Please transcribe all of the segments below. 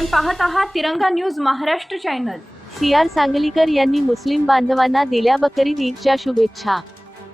आपण पाहत आहा Tiranga news Maharashtra channel. C R Sanglikar यांनी मुस्लिम बांधवांना दिल्या बकरी ईदच्या शुभेच्छा.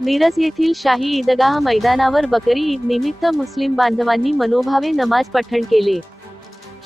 मिरज येथील शाही ईदगाह मैदानावर बकरी ईद निमित्त मुस्लिम बांधवांनी मनोभावे नमाज पठण केले.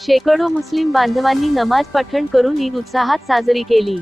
शेकडो मुस्लिम बांधवांनी नमाज पठण करून ईद उत्साहात साजरी केली.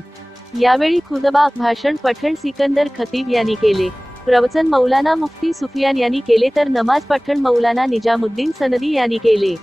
यावेळी खुदबा भाषण पठण सिकंदर खतीब यांनी केले. प्रवचन मौलाना मुफ्ती सुफियान यांनी केले तर नमाज पठण मौलाना निजामुद्दीन सनदी यांनी केले.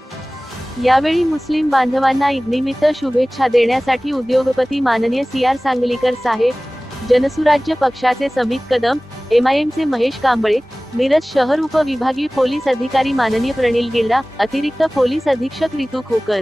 यावेळी मुस्लिम बांधवांना ईदनिमित्त शुभेच्छा देण्यासाठी उद्योगपती माननीय सी आर सांगलीकर साहेब जनसुराज्य पक्षाचे समित कदम एमआयएमचे महेश कांबळे मिरज शहर उपविभागीय पोलीस अधिकारी माननीय प्रणील गिल्डा अतिरिक्त पोलीस अधीक्षक रितू खोकर.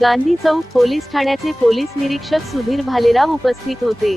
गांधी चौक पोलीस ठाण्याचे पोलीस निरीक्षक सुधीर भालेराव उपस्थित होते.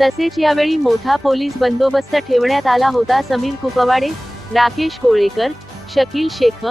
तसेच यावेळी मोठा पोलीस बंदोबस्त ठेवण्यात आला होता समीर कुपवाडे राकेश कोळेकर शकील शेख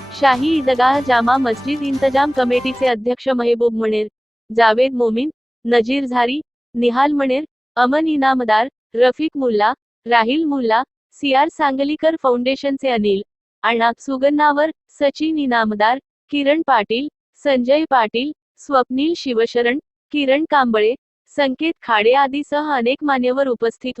शाही ईदगाह जामा मस्जिद इंतजाम कमिटीचे अध्यक्ष महेबूब मणेर जावेद मोमीन नजीर झारी निहाल मणेर अमन इनामदार रफिक मुल्ला राहिल मुल्ला सी आर सांगलीकर फाउंडेशनचे अनिल अण्णा सुगन्नावर सचिन इनामदार किरण पाटील संजय पाटील स्वप्नील शिवशरण किरण कांबळे संकेत खाडे आदीसह अनेक मान्यवर उपस्थित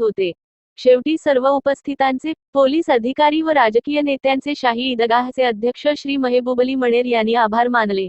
होते. शेवटी सर्व उपस्थितांचे पोलीस अधिकारी व राजकीय नेत्यांचे शाही ईदगाहचे अध्यक्ष श्री महेबुबली मणेर यांनी आभार मानले.